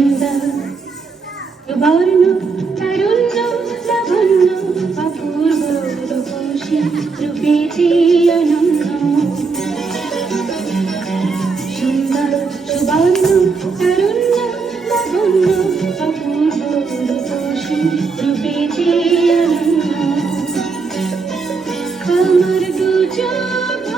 ঠান্ডা বর্ণ তারুণ্য লাবণ্য অপূর্ব রূপসী রূপেতে অনন্য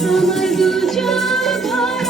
তোমার দুজন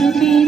রূপে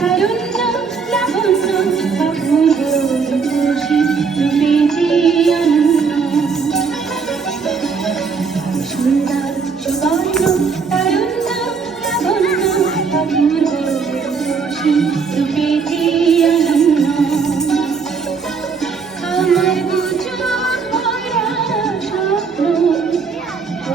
I Salud.